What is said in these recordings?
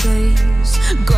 face. Got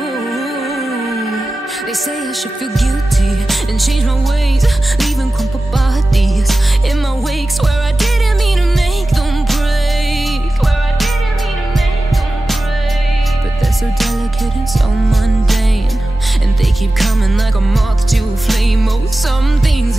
they say I should feel guilty and change my ways, leaving crumpled bodies in my wake. Swear I didn't mean to make them break. Swear I didn't mean to make them break. But they're so delicate and so mundane. And they keep coming like a moth to a flame. Oh, some things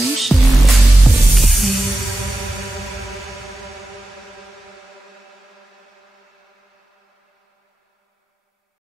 vibration.